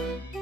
Bye.